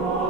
Lord.